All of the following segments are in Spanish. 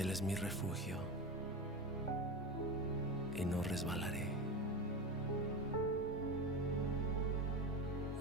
Él es mi refugio y no resbalaré.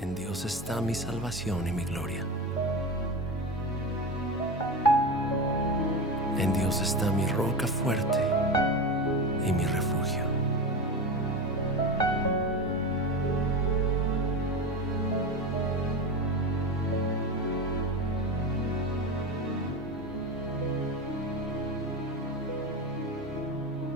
En Dios está mi salvación y mi gloria. En Dios está mi roca fuerte y mi refugio.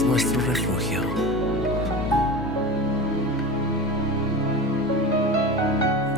es nuestro refugio.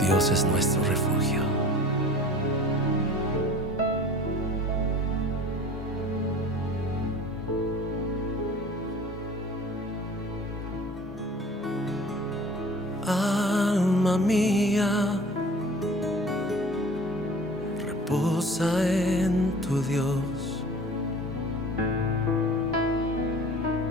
Dios es nuestro refugio.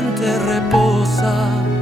mente reposa.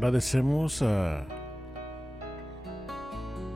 Agradecemos a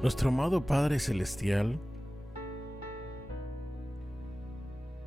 nuestro amado Padre Celestial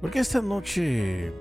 porque esta noche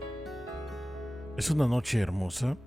es una noche hermosa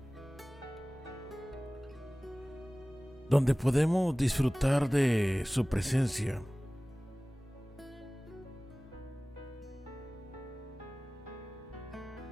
donde podemos disfrutar de su presencia.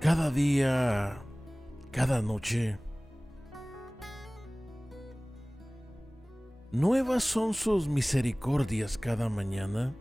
Cada día, cada noche, nuevas son sus misericordias cada mañana.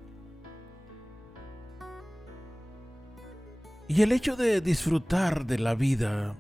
Y el hecho de disfrutar de la vida,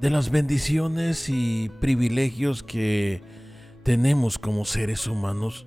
de las bendiciones y privilegios que tenemos como seres humanos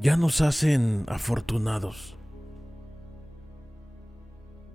ya nos hacen afortunados.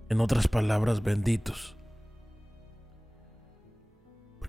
En otras palabras, benditos.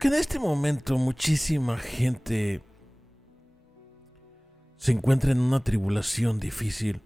Porque en este momento muchísima gente se encuentra en una tribulación difícil.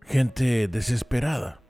Gente desesperada.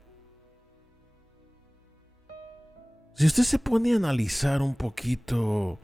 Si usted se pone a analizar un poquito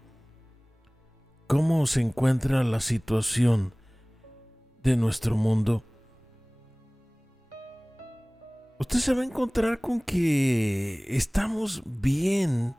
cómo se encuentra la situación de nuestro mundo, usted se va a encontrar con que estamos bien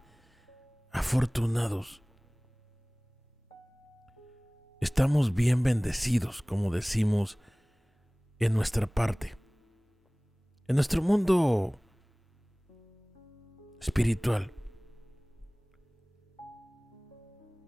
afortunados. Estamos bien bendecidos, como decimos en nuestra parte. En nuestro mundo espiritual.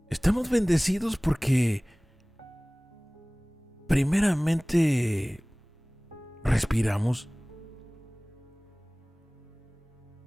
Estamos bendecidos porque primeramente respiramos,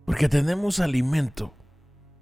porque tenemos alimento,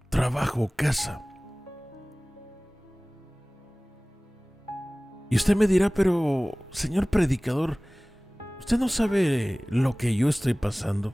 trabajo, casa. Y usted me dirá, pero, señor predicador, usted no sabe lo que yo estoy pasando.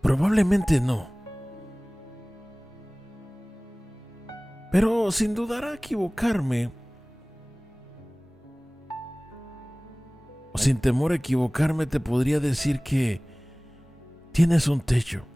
Probablemente no. Pero sin dudar a equivocarme, o sin temor a equivocarme, te podría decir que tienes un techo.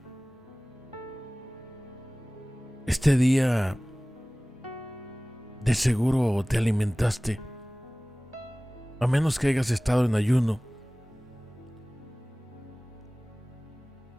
Este día de seguro te alimentaste, a menos que hayas estado en ayuno.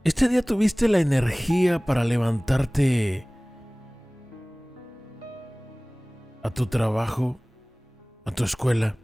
Este día tuviste la energía para levantarte a tu trabajo, a tu escuela.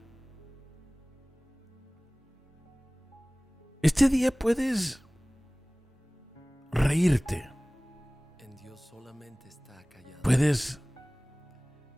Este día puedes reírte. Puedes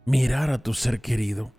mirar a tu ser querido.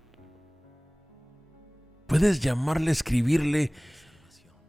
Puedes llamarle, escribirle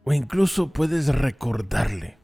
o incluso puedes recordarle.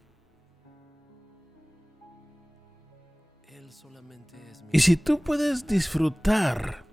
Y si tú puedes disfrutar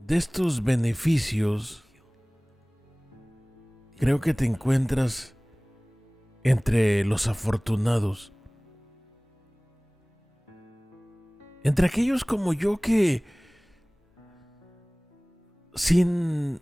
de estos beneficios, creo que te encuentras entre los afortunados. Entre aquellos como yo que sin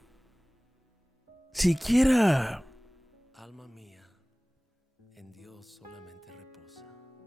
siquiera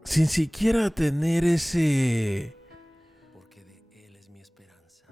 sin siquiera tener ese porque de él es mi esperanza.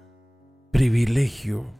privilegio.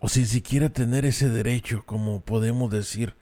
O sin siquiera tener ese derecho, como podemos decir.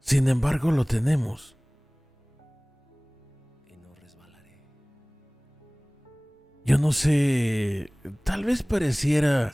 Sin embargo, lo tenemos. Yo no sé, tal vez pareciera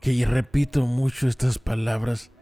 que repito mucho estas palabras,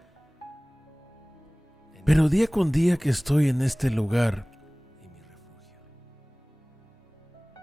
pero día con día que estoy en este lugar,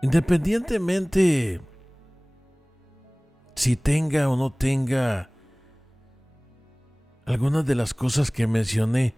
independientemente si tenga o no tenga algunas de las cosas que mencioné,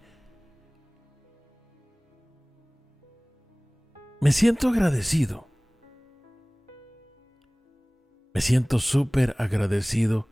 me siento agradecido. Me siento súper agradecido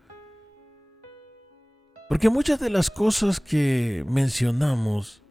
porque muchas de las cosas que mencionamos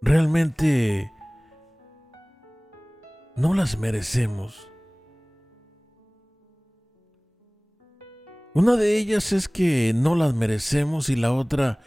realmente no las merecemos. Una de ellas es que no las merecemos y la otra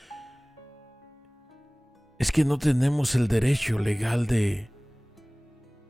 es que no tenemos el derecho legal de,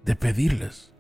de pedirlas.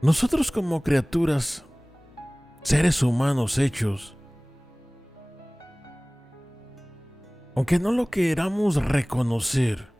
Nosotros como criaturas, seres humanos hechos, aunque no lo queramos reconocer,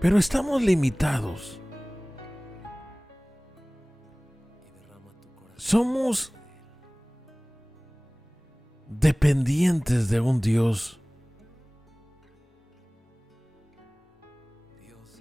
pero estamos limitados. Somos dependientes de un Dios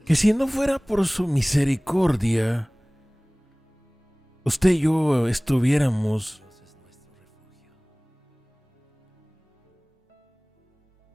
que si no fuera por su misericordia, usted y yo estuviéramos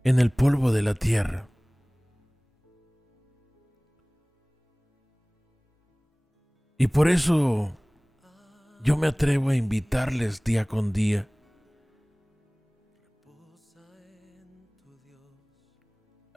en el polvo de la tierra. Y por eso yo me atrevo a invitarles día con día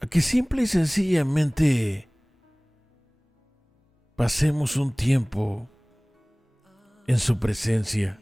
a que simple y sencillamente pasemos un tiempo en su presencia.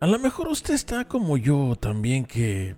A lo mejor usted está como yo también que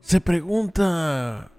se pregunta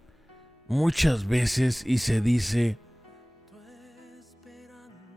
muchas veces y se dice,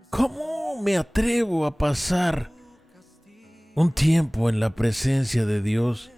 ¿cómo me atrevo a pasar un tiempo en la presencia de Dios?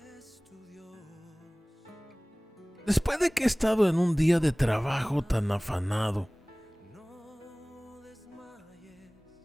Después de que he estado en un día de trabajo tan afanado.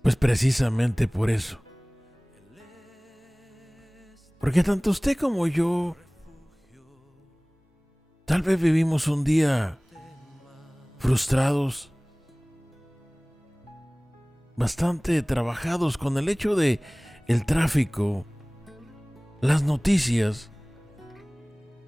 Pues precisamente por eso. Porque tanto usted como yo tal vez vivimos un día frustrados, bastante trabajados con el hecho de el tráfico, las noticias,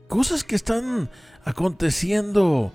cosas que están aconteciendo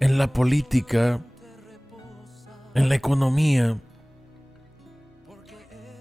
en la política, en la economía,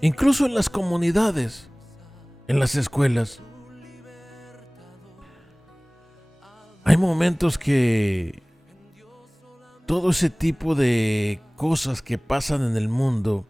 incluso en las comunidades, en las escuelas. Hay momentos que todo ese tipo de cosas que pasan en el mundo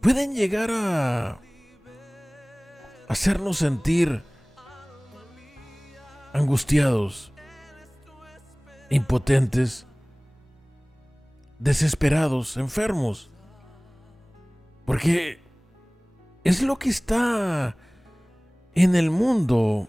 pueden llegar a hacernos sentir angustiados, impotentes, desesperados, enfermos. Porque es lo que está en el mundo.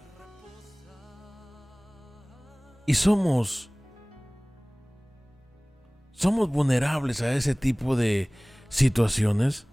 Y somos somos vulnerables a ese tipo de situaciones.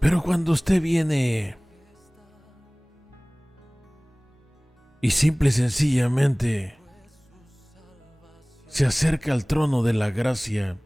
Pero cuando usted viene y simple y sencillamente se acerca al trono de la gracia,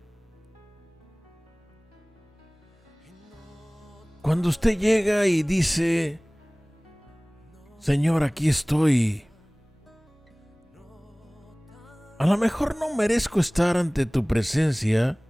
cuando usted llega y dice, Señor, aquí estoy, a lo mejor no merezco estar ante tu presencia,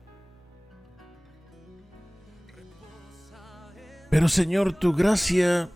Pero Señor, tu gracia,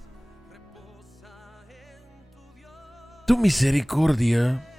tu misericordia,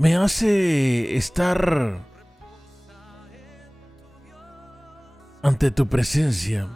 me hace estar ante tu presencia.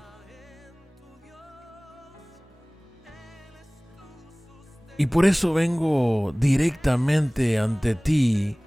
Y por eso vengo directamente ante ti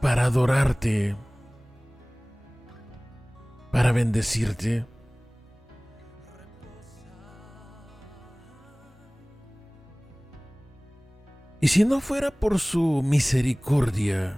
para adorarte, para bendecirte. Y si no fuera por su misericordia,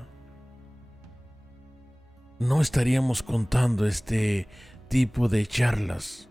no estaríamos contando este tipo de charlas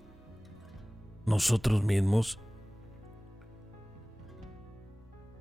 nosotros mismos.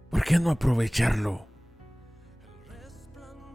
¿Por qué no aprovecharlo?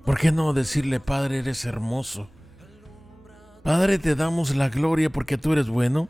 ¿Por qué no decirle, Padre, eres hermoso? Padre, te damos la gloria porque tú eres bueno.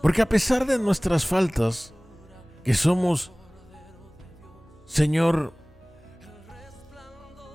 Porque a pesar de nuestras faltas, que somos, Señor,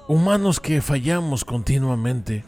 humanos que fallamos continuamente,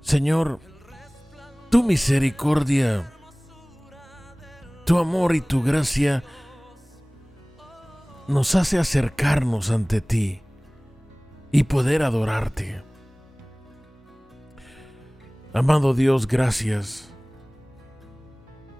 Señor, tu misericordia, tu amor y tu gracia nos hace acercarnos ante ti y poder adorarte. Amado Dios, gracias.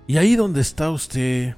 Y ahí donde está usted,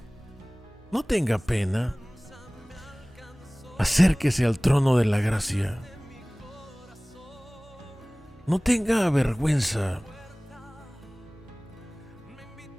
no tenga pena. Acérquese al trono de la gracia. No tenga vergüenza.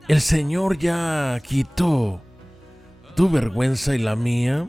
El Señor ya quitó tu vergüenza y la mía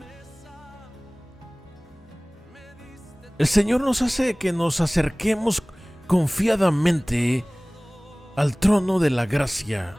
el Señor nos hace que nos acerquemos confiadamente al trono de la gracia,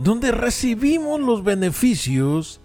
donde recibimos los beneficios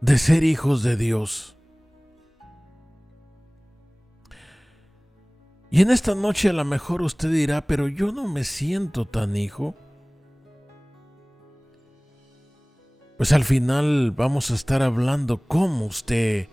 de ser hijos de Dios. Y en esta noche a lo mejor usted dirá, pero yo no me siento tan hijo. Pues al final vamos a estar hablando cómo usted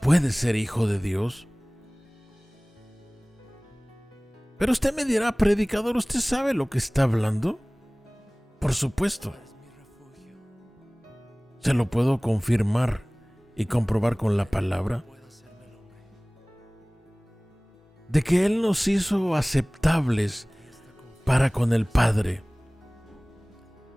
puede ser hijo de Dios. Pero usted me dirá, predicador, ¿usted sabe lo que está hablando? Por supuesto. Se lo puedo confirmar y comprobar con la palabra. De que Él nos hizo aceptables para con el Padre.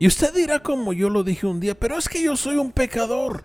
Y usted dirá como yo lo dije un día, pero es que yo soy un pecador.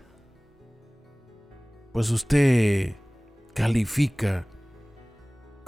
Pues usted califica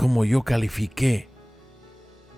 como yo califiqué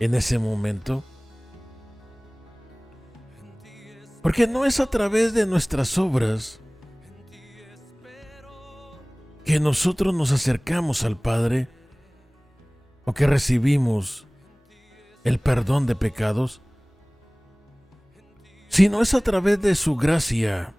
en ese momento. Porque no es a través de nuestras obras que nosotros nos acercamos al Padre o que recibimos el perdón de pecados, sino es a través de su gracia,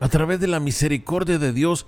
a través de la misericordia de Dios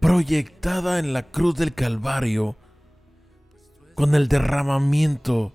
proyectada en la cruz del Calvario con el derramamiento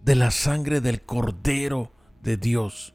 de la sangre del Cordero de Dios.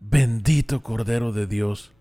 Bendito Cordero de Dios.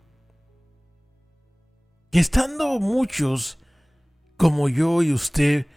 Que estando muchos como yo y usted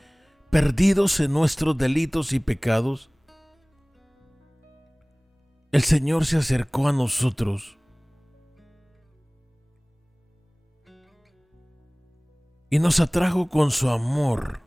perdidos en nuestros delitos y pecados, el Señor se acercó a nosotros y nos atrajo con su amor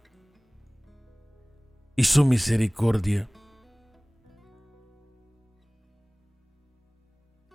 y su misericordia.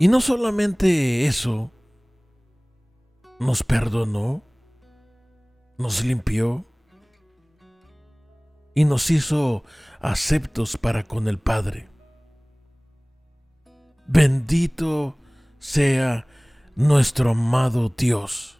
Y no solamente eso, nos perdonó, nos limpió y nos hizo aceptos para con el Padre. Bendito sea nuestro amado Dios.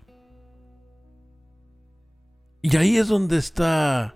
Y ahí es donde está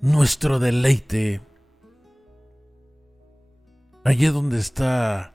nuestro deleite. Allí es donde está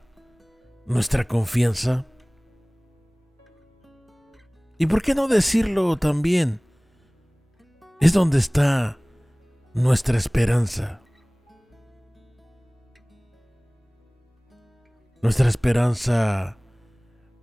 nuestra confianza. ¿Y por qué no decirlo también? Es donde está nuestra esperanza. Nuestra esperanza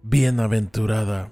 bienaventurada.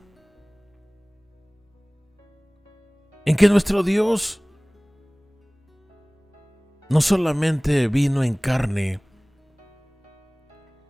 En que nuestro Dios no solamente vino en carne,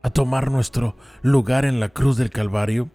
a tomar nuestro lugar en la cruz del Calvario,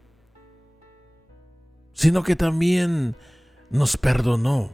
sino que también nos perdonó.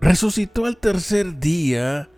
Resucitó al tercer día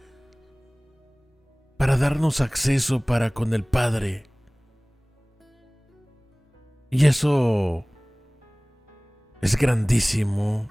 para darnos acceso para con el Padre. Y eso es grandísimo.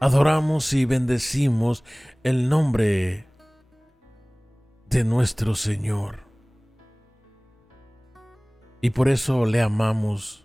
Adoramos y bendecimos el nombre de nuestro Señor. Y por eso le amamos,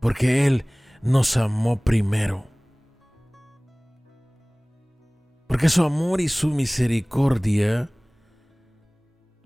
porque Él nos amó primero. Porque su amor y su misericordia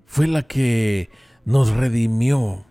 fue la que nos redimió,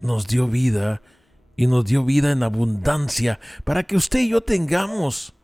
nos dio vida y nos dio vida en abundancia para que usted y yo tengamos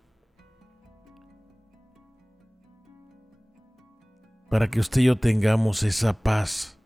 para que usted y yo tengamos esa paz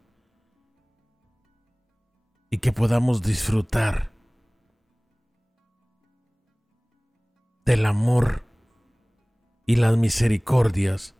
y que podamos disfrutar del amor y las misericordias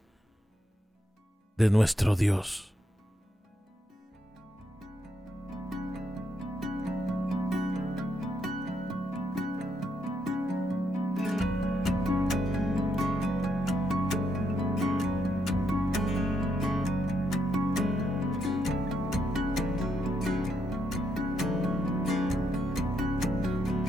de nuestro Dios.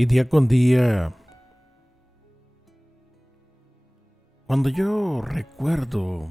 Y día con día, cuando yo recuerdo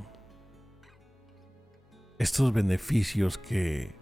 estos beneficios que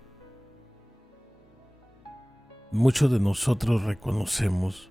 muchos de nosotros reconocemos,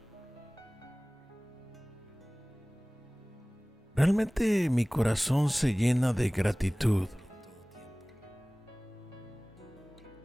realmente mi corazón se llena de gratitud.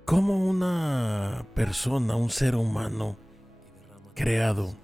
Como una persona, un ser humano, creado.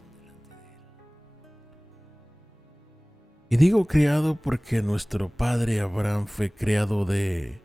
Y digo creado porque nuestro padre Abraham fue creado de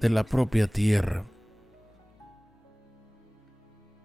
de la propia tierra.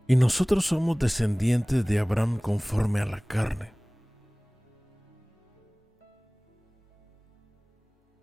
Y nosotros somos descendientes de Abraham conforme a la carne.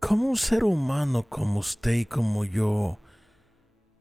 ¿Cómo un ser humano como usted y como yo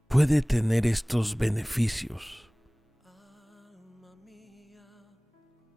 puede tener estos beneficios?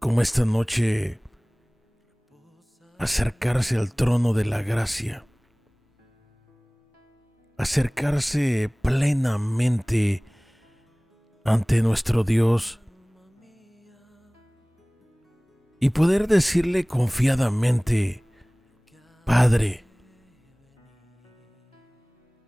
Como esta noche acercarse al trono de la gracia, acercarse plenamente ante nuestro Dios y poder decirle confiadamente, Padre,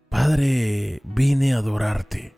Padre, vine a adorarte.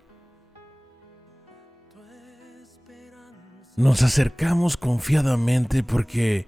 Nos acercamos confiadamente porque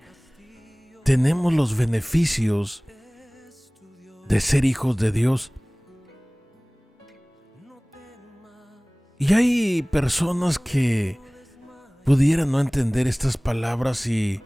tenemos los beneficios de ser hijos de Dios. Y hay personas que pudieran no entender estas palabras y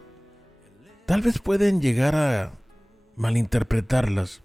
tal vez pueden llegar a malinterpretarlas.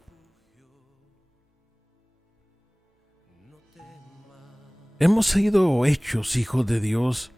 Hemos sido hechos hijos de Dios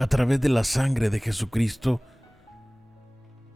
a través de la sangre de Jesucristo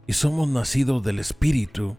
y somos nacidos del Espíritu.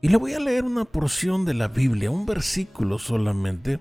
Y le voy a leer una porción de la Biblia, un versículo solamente,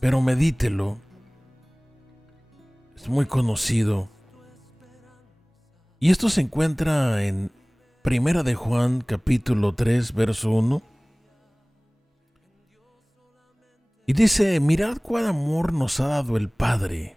pero medítelo. Es muy conocido. Y esto se encuentra en Primera de Juan capítulo 3 verso 1. Y dice, mirad cuál amor nos ha dado el Padre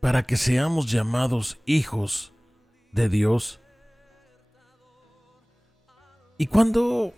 para que seamos llamados hijos de Dios. Y cuando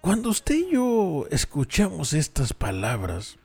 cuando usted y yo escuchamos estas palabras,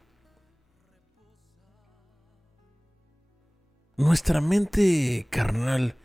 nuestra mente carnal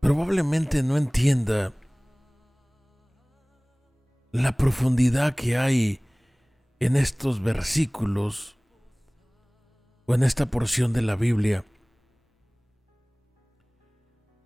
probablemente no entienda la profundidad que hay en estos versículos o en esta porción de la Biblia.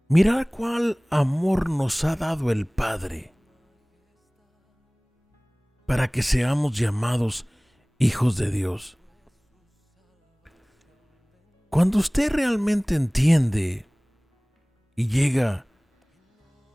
Mira cuál amor nos ha dado el Padre para que seamos llamados hijos de Dios. Cuando usted realmente entiende y llega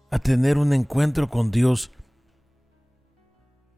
a tener un encuentro con Dios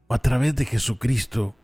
a través de Jesucristo,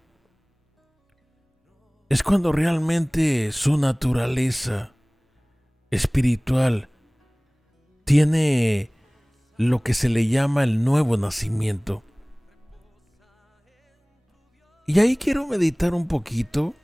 es cuando realmente su naturaleza espiritual tiene lo que se le llama el nuevo nacimiento. Y ahí quiero meditar un poquito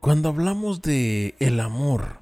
cuando hablamos de el amor.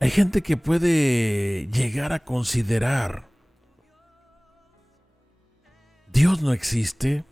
Hay gente que puede llegar a considerar Dios no existe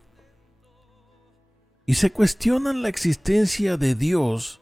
y se cuestionan la existencia de Dios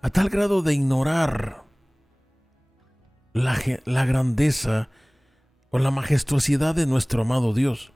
a tal grado de ignorar la, la grandeza con la majestuosidad de nuestro amado Dios.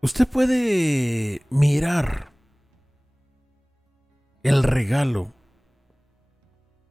Usted puede mirar el regalo,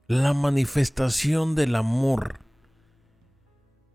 la manifestación del amor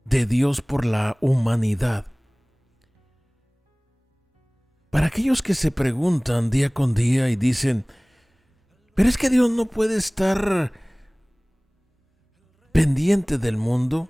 de Dios por la humanidad. Para aquellos que se preguntan día con día y dicen, pero es que Dios no puede estar pendiente del mundo.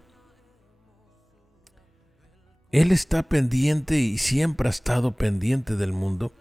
Él está pendiente y siempre ha estado pendiente del mundo.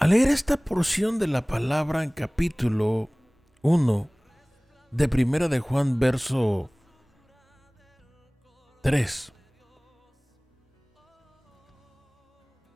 Al leer esta porción de la palabra en capítulo 1 de Primera de Juan verso 3.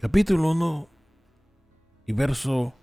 Capítulo 1 y verso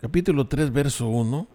capítulo 3 verso 1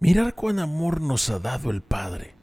Mirar cuán amor nos ha dado el Padre.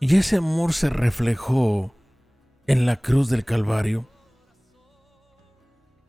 Y ese amor se reflejó en la cruz del Calvario.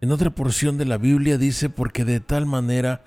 En otra porción de la Biblia dice, porque de tal manera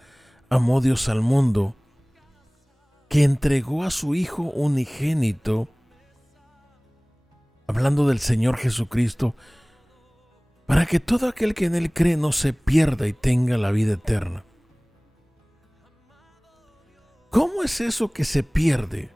amó Dios al mundo, que entregó a su Hijo unigénito, hablando del Señor Jesucristo, para que todo aquel que en Él cree no se pierda y tenga la vida eterna. ¿Cómo es eso que se pierde?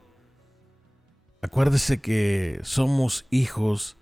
Acuérdese que somos hijos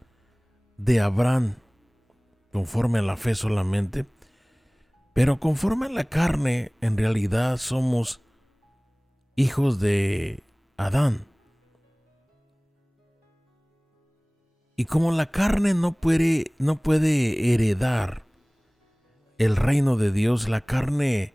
de Abraham, conforme a la fe solamente, pero conforme a la carne, en realidad somos hijos de Adán. Y como la carne no puede, no puede heredar el reino de Dios, la carne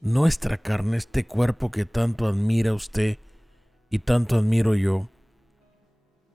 nuestra carne, este cuerpo que tanto admira usted y tanto admiro yo,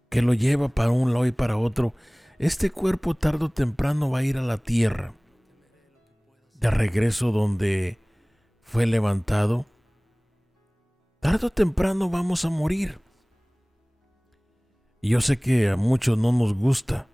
que lo lleva para un lado y para otro, este cuerpo tarde o temprano va a ir a la tierra, de regreso donde fue levantado. Tarde o temprano vamos a morir. Y yo sé que a muchos no nos gusta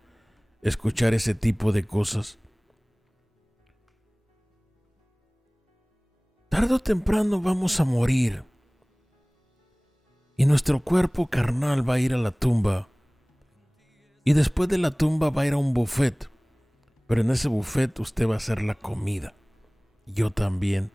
escuchar ese tipo de cosas. Tardo o temprano vamos a morir. Y nuestro cuerpo carnal va a ir a la tumba. Y después de la tumba va a ir a un buffet. Pero en ese buffet usted va a hacer la comida. Yo también.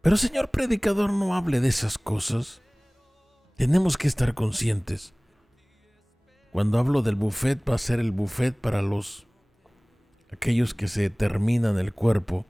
Pero señor predicador, no hable de esas cosas. Tenemos que estar conscientes. Cuando hablo del buffet va a ser el buffet para los aquellos que se terminan el cuerpo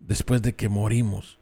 después de que morimos.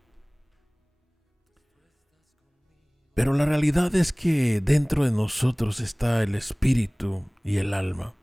Pero la realidad es que dentro de nosotros está el espíritu y el alma.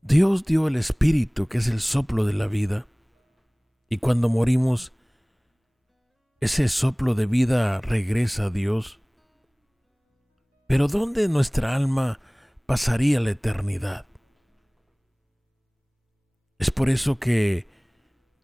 Dios dio el espíritu, que es el soplo de la vida, y cuando morimos, ese soplo de vida regresa a Dios. Pero ¿dónde nuestra alma pasaría la eternidad? Es por eso que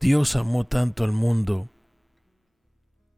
Dios amó tanto al mundo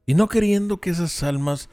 y no queriendo que esas almas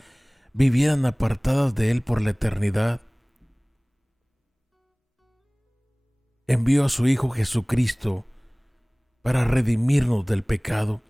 vivieran apartadas de Él por la eternidad. Envió a su Hijo Jesucristo para redimirnos del pecado.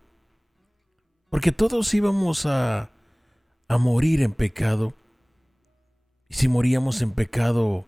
Porque todos íbamos a, a morir en pecado. Y si moríamos en pecado,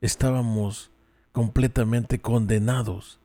estábamos completamente condenados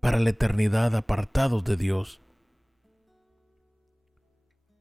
para la eternidad apartados de Dios.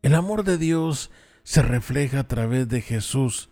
El amor de Dios se refleja a través de Jesús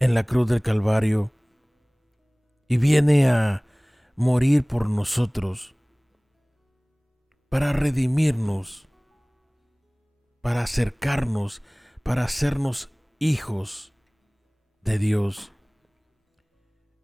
en la cruz del Calvario y viene a morir por nosotros para redimirnos, para acercarnos, para hacernos hijos de Dios.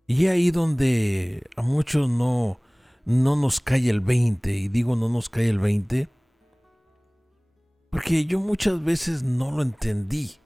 Y ahí donde a muchos no, no nos cae el 20, y digo no nos cae el 20, porque yo muchas veces no lo entendí.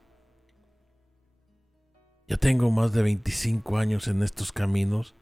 Ya tengo más de 25 años en estos caminos,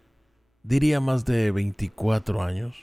diría más de 24 años.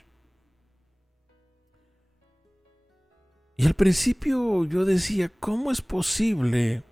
Y al principio yo decía, ¿cómo es posible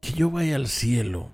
que yo vaya al cielo?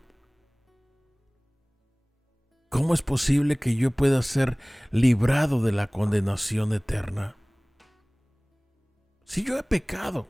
¿Cómo es posible que yo pueda ser librado de la condenación eterna? Si yo he pecado,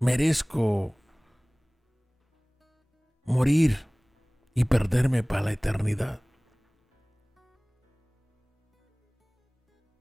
merezco morir y perderme para la eternidad.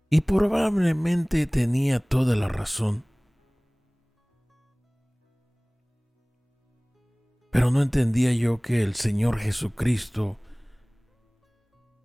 Y probablemente tenía toda la razón. Pero no entendía yo que el Señor Jesucristo,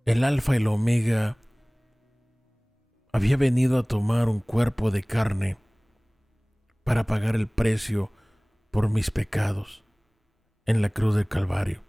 el Alfa y el Omega, había venido a tomar un cuerpo de carne para pagar el precio por mis pecados en la cruz del Calvario.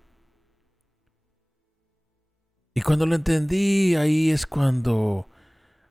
Y cuando lo entendí, ahí es cuando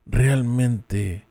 realmente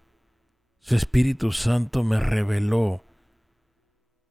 su Espíritu Santo me reveló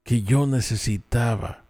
que yo necesitaba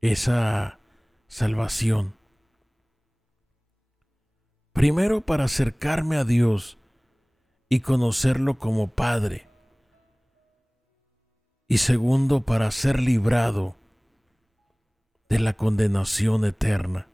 esa salvación. Primero para acercarme a Dios y conocerlo como Padre y segundo para ser librado de la condenación eterna.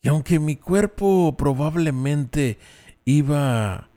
Y aunque mi cuerpo probablemente iba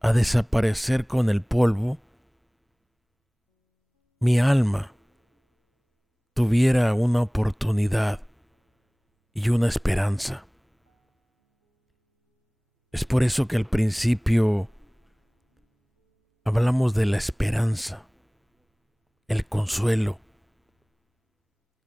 a desaparecer con el polvo, mi alma tuviera una oportunidad y una esperanza. Es por eso que al principio hablamos de la esperanza, el consuelo,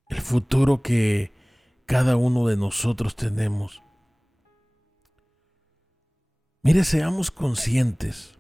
el futuro que cada uno de nosotros tenemos. Mire, seamos conscientes,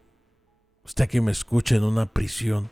usted que me escucha en una prisión,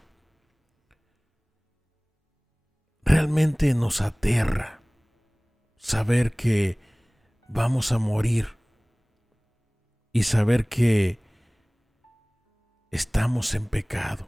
realmente nos aterra saber que vamos a morir y saber que estamos en pecado.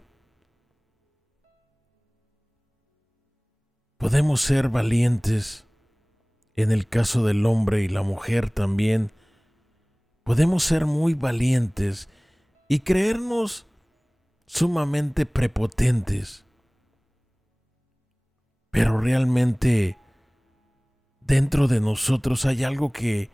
Podemos ser valientes en el caso del hombre y la mujer también. Podemos ser muy valientes y creernos sumamente prepotentes. Pero realmente dentro de nosotros hay algo que,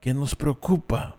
que nos preocupa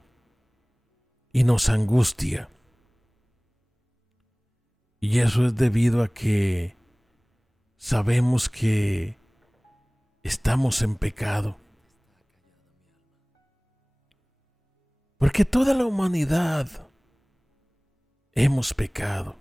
y nos angustia. Y eso es debido a que sabemos que estamos en pecado. Porque toda la humanidad hemos pecado.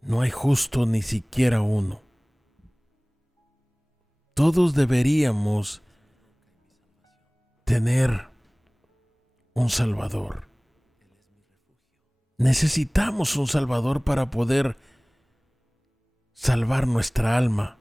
No hay justo ni siquiera uno. Todos deberíamos tener un Salvador. Necesitamos un Salvador para poder salvar nuestra alma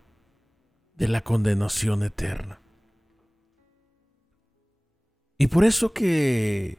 de la condenación eterna. Y por eso que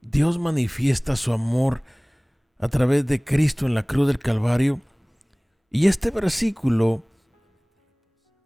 Dios manifiesta su amor a través de Cristo en la cruz del Calvario. Y este versículo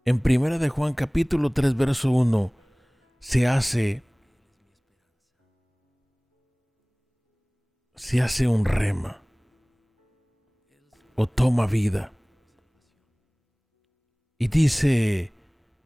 en Primera de Juan capítulo 3 verso 1 se hace se hace un rema, o toma vida. Y dice,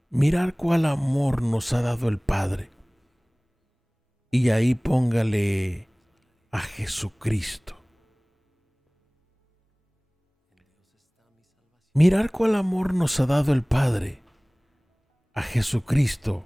mirar cuál amor nos ha dado el Padre. Y ahí póngale a Jesucristo. Mirar cuál amor nos ha dado el Padre, a Jesucristo,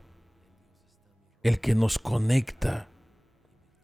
el que nos conecta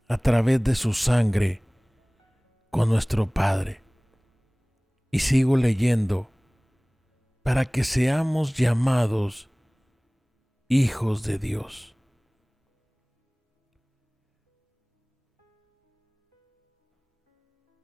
a través de su sangre con nuestro Padre. Y sigo leyendo, para que seamos llamados hijos de Dios.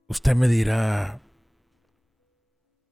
Usted me dirá,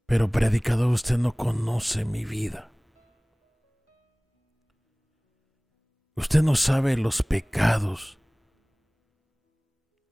pero predicador, usted no conoce mi vida. Usted no sabe los pecados,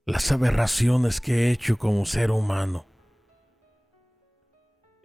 las aberraciones que he hecho como ser humano.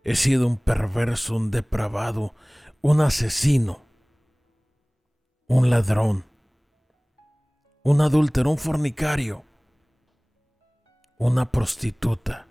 He sido un perverso, un depravado, un asesino, un ladrón, un adúltero, un fornicario, una prostituta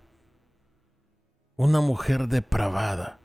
una mujer depravada.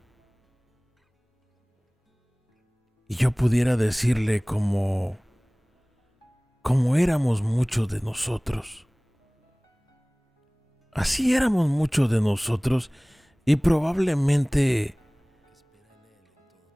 Y yo pudiera decirle como como éramos muchos de nosotros. Así éramos muchos de nosotros y probablemente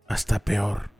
hasta peor.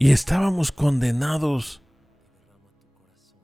Y estábamos condenados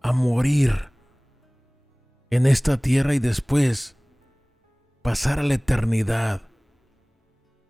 a morir en esta tierra y después pasar a la eternidad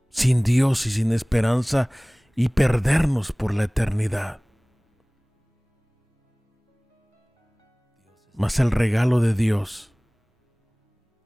sin Dios y sin esperanza y perdernos por la eternidad. Mas el regalo de Dios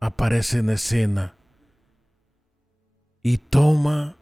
aparece en escena y toma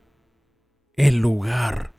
el lugar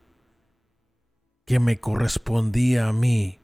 que me correspondía a mí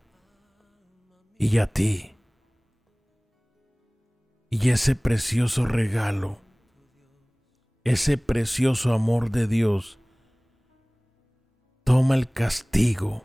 y a ti. Y ese precioso regalo, ese precioso amor de Dios, toma el castigo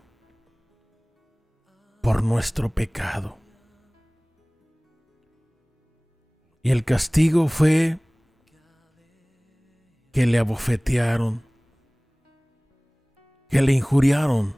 por nuestro pecado. Y el castigo fue que le abofetearon, que le injuriaron,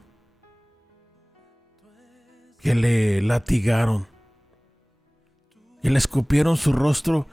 que le latigaron y le escupieron su rostro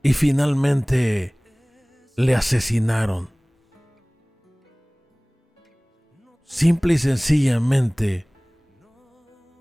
y finalmente le asesinaron. Simple y sencillamente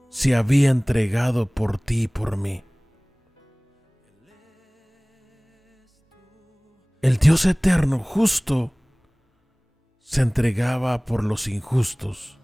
se había entregado por ti y por mí. El Dios eterno, justo, se entregaba por los injustos,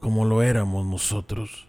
como lo éramos nosotros.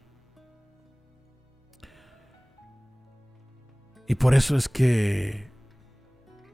Y por eso es que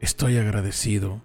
estoy agradecido.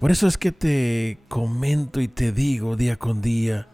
Por eso es que te comento y te digo día con día,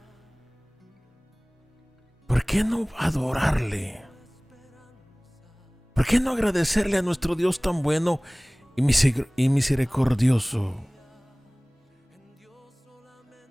¿por qué no adorarle? ¿Por qué no agradecerle a nuestro Dios tan bueno y misericordioso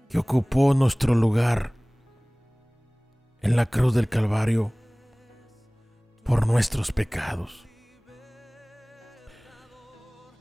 que ocupó nuestro lugar en la cruz del Calvario? por nuestros pecados.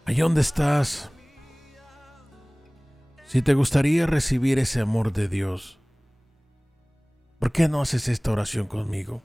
Allí donde estás, si te gustaría recibir ese amor de Dios, ¿por qué no haces esta oración conmigo?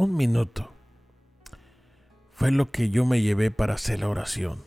Un minuto. Fue lo que yo me llevé para hacer la oración.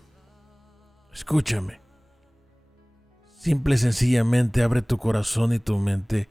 Escúchame. Simple y sencillamente abre tu corazón y tu mente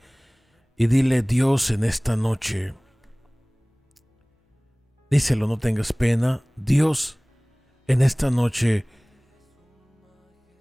y dile Dios en esta noche, Díselo, no tengas pena. Dios, en esta noche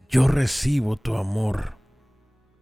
yo recibo tu amor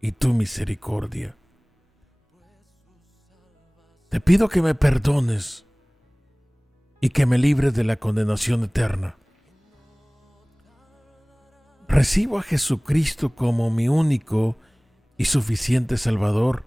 y tu misericordia. Te pido que me perdones y que me libres de la condenación eterna. Recibo a Jesucristo como mi único y suficiente Salvador.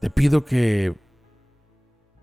Te pido que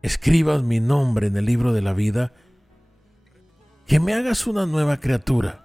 escribas mi nombre en el libro de la vida, que me hagas una nueva criatura.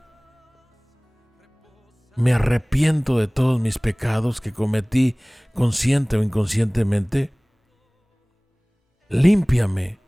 Me arrepiento de todos mis pecados que cometí consciente o inconscientemente límpiame,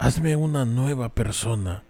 hazme una nueva persona,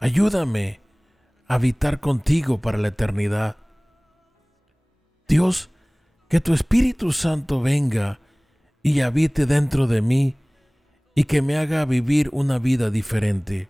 ayúdame a habitar contigo para la eternidad. Dios, que tu Espíritu Santo venga y habite dentro de mí y que me haga vivir una vida diferente.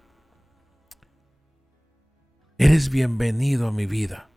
Eres bienvenido a mi vida.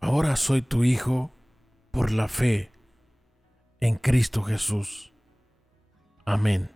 Ahora soy tu hijo por la fe en Cristo Jesús. Amén.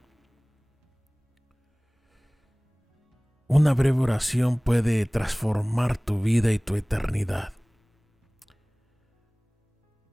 Una breve oración puede transformar tu vida y tu eternidad.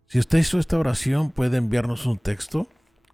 Si usted hizo esta oración, puede enviarnos un texto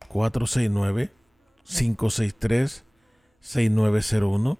469 563 6901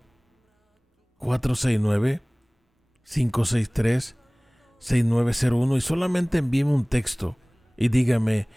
469-563-6901 y solamente envíeme un texto y dígame,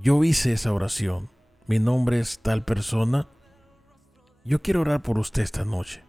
yo hice esa oración, mi nombre es tal persona, yo quiero orar por usted esta noche.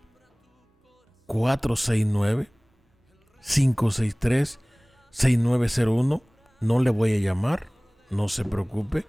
469-563-6901, no le voy a llamar, no se preocupe,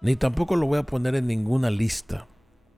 ni tampoco lo voy a poner en ninguna lista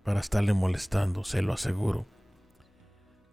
para estarle molestando, se lo aseguro.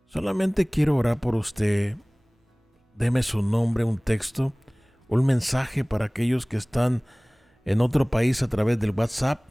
Solamente quiero orar por usted. Deme su nombre, un texto, un mensaje para aquellos que están en otro país a través del WhatsApp.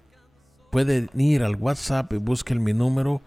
Pueden ir al WhatsApp y busquen mi número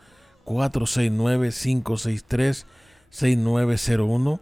469-563-6901.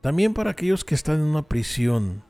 También para aquellos que están en una prisión,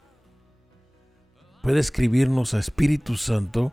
puede escribirnos a Espíritu Santo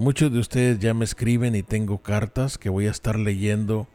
Muchos de ustedes ya me escriben y tengo cartas que voy a estar leyendo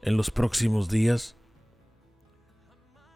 en los próximos días.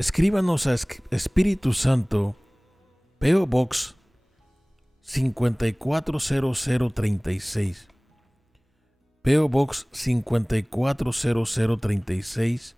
Escríbanos a Espíritu Santo, PO Box 540036. PO Box 540036,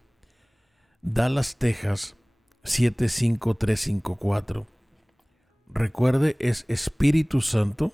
Dallas, Texas 75354. Recuerde, es Espíritu Santo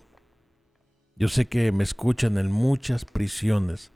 yo sé que me escuchan en muchas prisiones.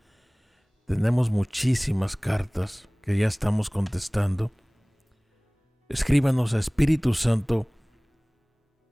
Tenemos muchísimas cartas que ya estamos contestando. Escríbanos a Espíritu Santo,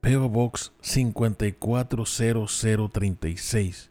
PO Box 540036,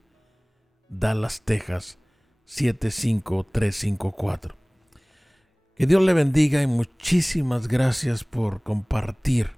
Dallas, Texas 75354. Que Dios le bendiga y muchísimas gracias por compartir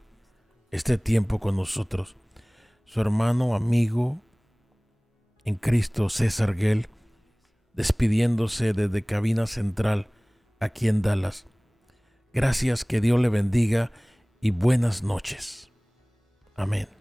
este tiempo con nosotros. Su hermano, amigo, en Cristo César Gell, despidiéndose desde Cabina Central aquí en Dallas. Gracias, que Dios le bendiga y buenas noches. Amén.